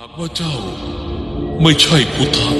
หากว่าเจ้าไม่ใช่พุทธะ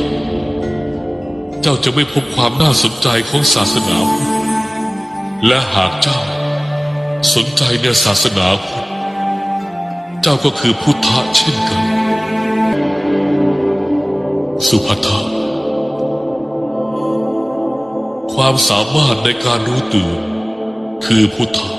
เจ้าจะไม่พบความน่าสนใจของศาสนาพุทธ และหากเจ้าสนใจในศาสนาพุทธ เจ้าก็คือพุทธะเช่นกัน สุภัททะความสามารถในการรู้ตื่น คือพุทธะ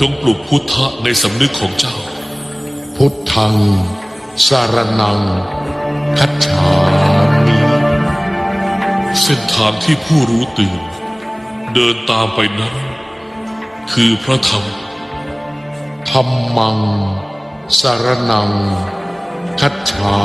จงปลุกพุทธะในสำนึกของเจ้า พุทธัง สารนัง คัจฉามิเส้นทางที่ผู้รู้ตื่น เดินตามไปนั้น คือพระธรรมธรรมัง สารนัง คัจฉา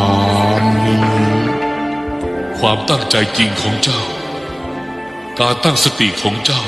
มิความตั้งใจจริงของเจ้า การตั้งสติของเจ้า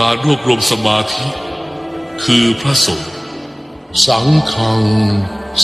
การรวบรวมสมาธิ คือพระสงฆ์ สังฆัง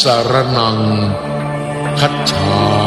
สารนัง คัจฉา